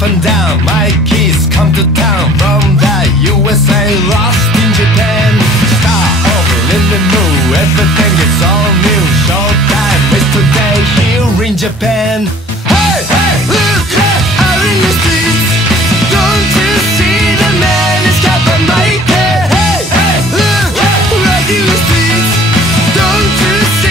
up and down. My kids come to town from the USA, lost in Japan. Star of Lily Moo, everything is all new. Showtime is today here in Japan.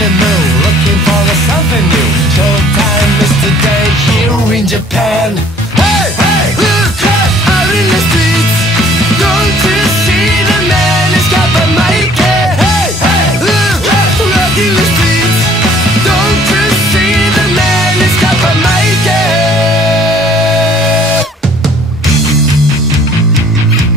looking for something new. Showtime is today here in Japan.